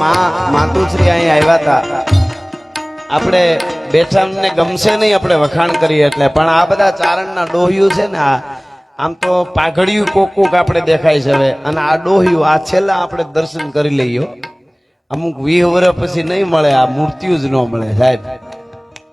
મયુરભાઈ માતુશ્રી અહીં આવ્યા હતા. આપણે બેઠાને ગમશે નહીં આપણે વખાણ કરીએ એટલે, પણ આ બધા ચારણના ડોહિયું છે ને આ, આમ તો પાઘડિયું કોક કોક આપણે દેખાય છે હવે. અને આ ડોહિયું, આ છેલ્લા આપણે દર્શન કરી લઈએ. અમુક વીહ વર્ષ પછી નહીં મળે, આ મૂર્તિઓ જ ન મળે, સાહેબ.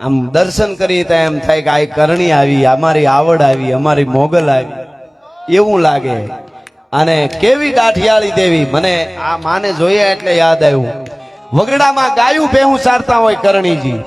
આમ દર્શન કરીએ તો એમ થાય કે આ કરણી આવી, અમારી આવડ આવી, અમારી મોગલ આવી. એવું લાગે. અને કેવી દાઢિયાળી દેવી? મને આ માને જોયા એટલે યાદ આવ્યું. વગડામાં ગાયું ભેહું સારતા હોય કરણીજી.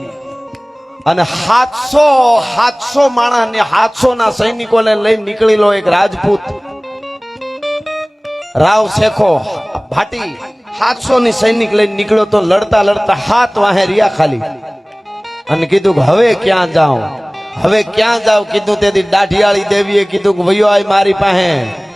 અને સાતસો સાતસો માણસ ને સાતસો ના સૈનિકોને લઈને નીકળેલો એક રાજપૂત. રાવ શેખો, ભાટી સાતસો ની સૈનિક લઈને નીકળ્યો તો લડતા લડતા હાથ વાહે રિયા ખાલી. અને કીધું કે, હવે ક્યાં જાઉં? હવે ક્યાં જાઉં? કીધું, તેથી દાઢિયાળી દેવીએ કીધું કે ભયો આય મારી પાસે.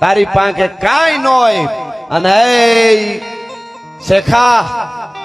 તારી પાસે કાંઈ ન હોય. અને શેખા,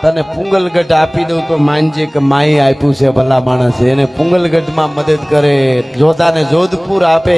તને પુંગલગઢ આપી દઉં તો માનજે કે માઈ આપ્યું છે ભલા માણસ. એને પુંગલગઢમાં મદદ કરે, જોધાને જોધપુર આપે,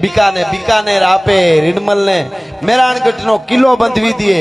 બીકાને બીકાનેર આપે, રીડમલને મેરાણગઢનો કિલ્લો બંધવી દે.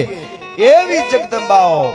એવી જગદંબાઓ.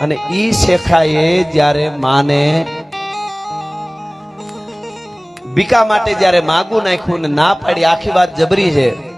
અને ઈ શેખાએ જ્યારે માને બીકા માટે જ્યારે માગું નાખ્યું ને ના પાડી, આખી વાત જબરી છે.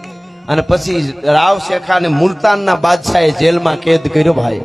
અને પછી રાવ શેખાને મુલતાનના બાદશાહે જેલમાં કેદ કર્યો ભાઈ.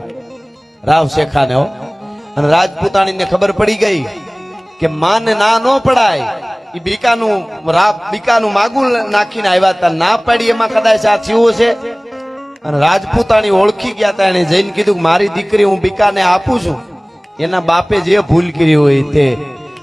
રાવ શેખાને હો. અને રાજપૂતાણીને ખબર પડી ગઈ કે માને ના ન પડાય. એ બીકાનું રા બીકાનું માગું નાખીને આવ્યા હતા. ના પાડી એમાં કદાચ આ થયું છે અને રાજપૂતાણી ઓળખી ગયા હતા. એને જઈને કીધું મારી દીકરી હું બીકાને આપું છું. એના બાપે જે ભૂલ કરી હોય તે.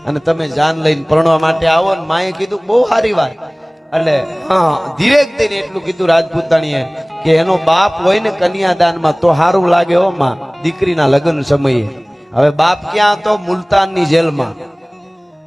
અને તમે જાન લઈને પરણવા માટે આવો ને માએ કીધું બહુ સારી વાત. એટલે, હા ધીરેક થઈને એટલું કીધું રાજપૂતાણીએ કે એનો બાપ હોય ને કન્યાદાનમાં તો સારું લાગે હો માં, દીકરીના લગ્ન સમયે. હવે બાપ ક્યાં હતો મુલતાનની જેલમાં.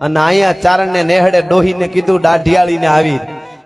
અને અહીંયા ચારણને નેહડે ડોહીને કીધું દાઢિયાળીને આવી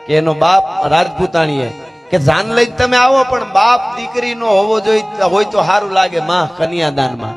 કે એનો બાપ, રાજપૂતાણીએ, કે જાન લઈને તમે આવો, પણ બાપ દીકરીનો હોવો જોઈએ હોય તો સારું લાગે માં કન્યાદાનમાં.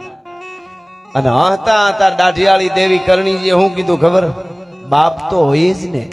અને હતા હતા દાઢિયાળી દેવી કરણીજીએ શું કીધું, ખબર? બાપ તો હોય જ ને.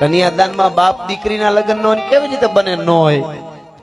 કન્યાદાનમાં બાપ દીકરીના લગ્ન નો કેવી રીતે બને ન હોય?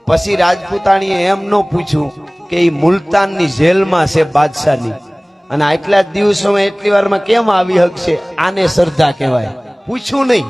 પછી રાજપૂતાણીએ એમ ન પૂછ્યું કે એ મુલતાનની જેલમાં છે બાદશાહની. અને આટલા જ દિવસોમાં એટલી વારમાં કેમ આવી હકશે? આને શ્રદ્ધા કહેવાય. પૂછ્યું નહીં.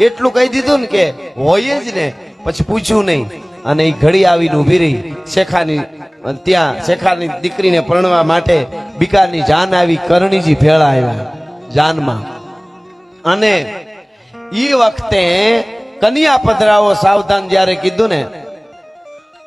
એટલું કહી દીધું ને કે હોય જ ને. પછી પૂછ્યું નહીં. અને એ ઘડી આવીને ઊભી રહી. શેખાની, ત્યાં શેખાની દીકરીને પરણવા માટે બિકારની જાન આવી, કરણીજી ભેળા આવ્યા જાનમાં. અને ઈ વખતે કન્યા પધરાવો સાવધાન જ્યારે કીધું ને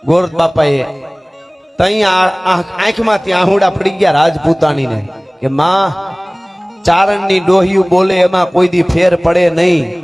ગોરદ બાપાએ આંખમાંથી આહુડા પડી ગયા રાજપૂતાણીને કે માં, ચારણની ડોહિયું બોલે એમાં કોઈ દી ફેર પડે નહીં.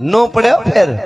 નો પડે ફેર.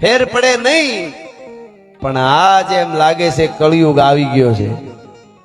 ફેર પડે નહીં. પણ આજ એમ લાગે છે કળિયુગ આવી ગયો છે.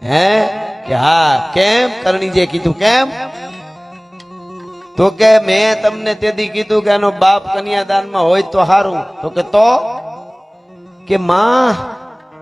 હે? કે હા, કેમ? કરણીજે કીધું, કેમ? તો કે મેં તમને તેથી કીધું કે આનો બાપ કન્યાદાનમાં હોય તો સારું તો કે તો? કે માં,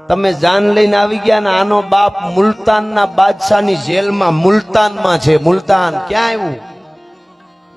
તમે જાન લઈને આવી ગયા ને આનો બાપ મુલતાનના બાદશાહની જેલમાં મુલતાનમાં છે. મુલતાન ક્યાં આવ્યું?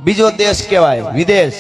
બીજો દેશ કહેવાય, વિદેશ.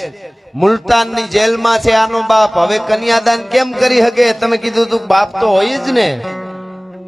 મુલતાનની જેલમાં છે આનો બાપ. હવે કન્યાદાન કેમ કરી શકે તમે કીધું તું બાપ તો હોય જ ને.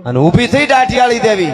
અને ઊભી થઈ દાઢિયાળી દેવી.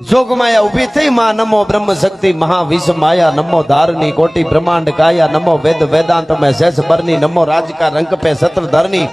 જોગમાયા ઊભી થઈ, માં નમો બ્રહ્મ શક્તિ મહાવિષ માયા, નમો ધારની કોટી, બ્રહ્માંડ કાયા, નમો વેદ વેદાંત, મે શેષ બરની, નમો રાજકા રંગ પે સત્રધરની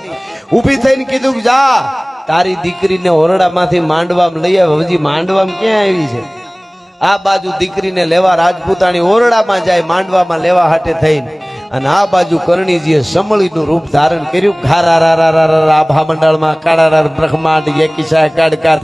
ઊભી થઈને કીધું જા, તારી દીકરીને ઓરડામાંથી માંડવામાં લઈ આવ. હજી માંડવામાં ક્યાં આવી છે? આ બાજુ દીકરીને લેવા રાજપૂતાણી ઓરડામાં જાય, માંડવામાં લેવા હાટે થઈને. અને આ બાજુ કરણીજીએ સમળીનું રૂપ ધારણ કર્યું. ઘારા રા રા રા રા આભા મંડળમાં કાળા બ્રહ્માંડ, એકીસાય કાડકાર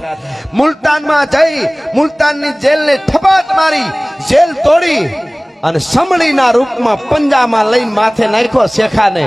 મુલતાનમાં જઈ મુલતાનની જેલને ઠપાટ મારી, જેલ તોડી અને સમળીના રૂપમાં પંજામાં લઈને માથે નાખ્યો શેખાને.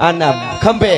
અને ખંભે.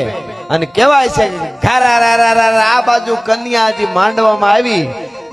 અને કહેવાય છે કે ઘારા રા રા રા રા આ બાજુ કન્યાજી માંડવામાં આવી.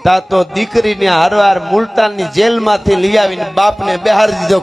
તા તો દીકરીને હરવાર મુલતાનની જેલમાંથી લઈ આવીને બાપને બહાર દીધો.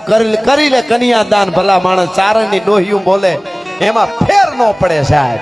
કરી લે કન્યાદાન ભલા માણસ ચારણની ડોહિયું બોલે. એમાં ફેર ન પડે સાહેબ.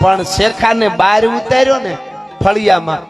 પણ શેખાને બહાર ઉતાર્યો ને ફળિયામાં.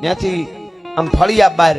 ત્યાંથી આમ ફળિયા બહાર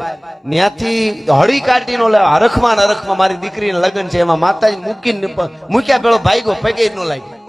ત્યાંથી હળી કાઢીનો લે હરખમાં હરખમાં મારી દીકરીને લગ્ન છે. એમાં માતાજી મૂકીને મૂક્યા પેલો ભાઈગો પગે ન લાગ્યો.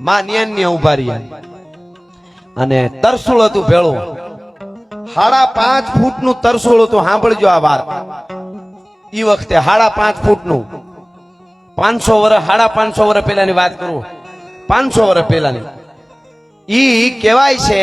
માં ન્યાન ન્યા ઊભા રહ્યા. અને તરસુળ હતું ભેળું. સાડા પાંચ ફૂટનું તરસુળ હતું સાંભળજો આ વાત. ઈ વખતે હાડા પાંચ ફૂટનું. પાંચસો વર્ષ, હાડા પાંચસો વર્ષ પહેલાની વાત કરું. પાંચસો વર્ષ પહેલાની. ઈ કહેવાય છે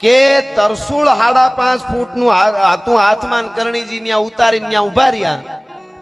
કે તરસુળ હાડા પાંચ ફૂટનું નું હાથું હાથમાન કરણીજી ત્યાં ઉતારીને ત્યાં ઊભા રહ્યા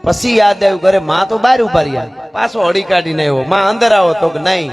પછી યાદ આવ્યું ઘરે માં તો બહાર ઊભા રહ્યા પાછો હળી કાઢીને આવ્યો. માં અંદર આવો તો કે નહીં.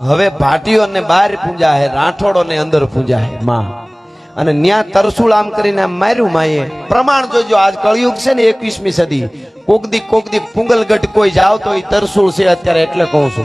હવે ભાટીઓને બહાર પૂજા હે, રાઠોડોને અંદર પૂજા હે, માં. અને ન્યા તરસુળ આમ કરીને માર્યું માએ. પ્રમાણ જોજો, આજ કળિયુગ છે ને એકવીસમી સદી. કોક દી કોક દી પુંગલગઢ કોઈ જાવ તો એ તરસુળ છે અત્યારે એટલે કહું છું.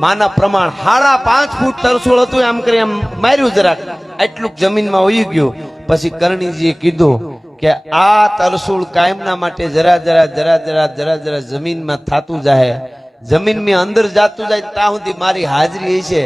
માના પ્રમાણ હાડા પાંચ ફૂટ તરસુળ હતું આમ કરી આમ માર્યું જરાક. એટલું જમીનમાં ઉઈ ગયું. પછી કરણીજીએ કીધું કે આ તરસુળ કાયમના માટે જરા જરા જરા જરા જરા જરા જમીનમાં થાતું જાય જમીનમાં અંદર જાતું જાય ત્યાં સુધી મારી હાજરી છે.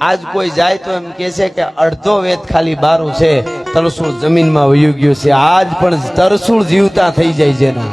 આજ કોઈ જાય તો એમ કે છે કે અડધો વેત ખાલી બારું છે. તરસુળ જમીનમાં વયું ગયું છે. આજ પણ તરસુળ જીવતા થઈ જાય છે ના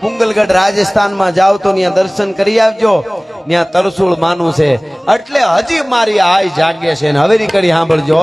પુંગલગઢ રાજસ્થાનમાં જાવ તો ત્યાં દર્શન કરી આવજો. ત્યાં તરસુળ માનું છે. એટલે હજી મારી આય જાગે છે ને હવેરી કરી સાંભળજો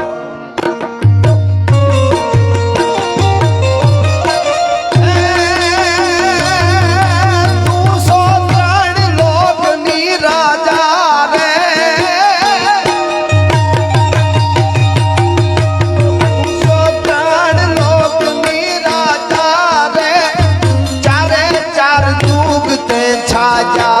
রাজা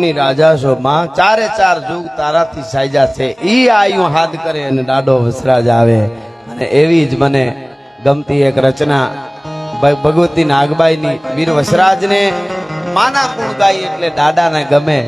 ત્રણ રાજા છો માં ચારે ચાર જુગ તારાથી સાજા છે. ઈ આયુ હાથ કરે અને દાડો વસરાજ આવે. અને એવી જ મને ગમતી એક રચના ભગવતી નાગબાઈની વીર વસરાજને માના ગુણ ગાય એટલે દાદાને ગમે.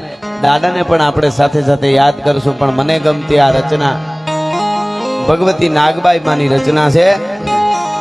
દાદાને પણ આપણે સાથે સાથે યાદ કરશું, પણ મને ગમતી આ રચના ભગવતી નાગબાઈ માની રચના છે.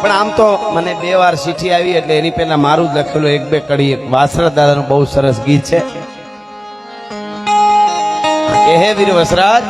પણ આમ તો મને બે વાર ચીઠી આવી એટલે એની પહેલા મારું જ લખેલું એક બે કડી એક. વાસરા દાદાનું બહુ સરસ ગીત છે. કે હે વીર વસરાજ?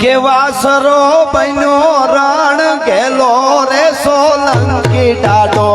કે વાસરો બન્યો રણ ગેલો રે સોલંકી ડાડો.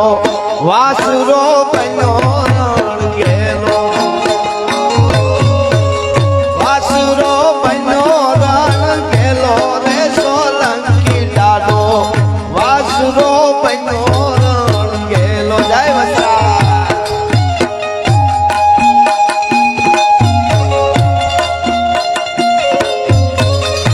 વાસરો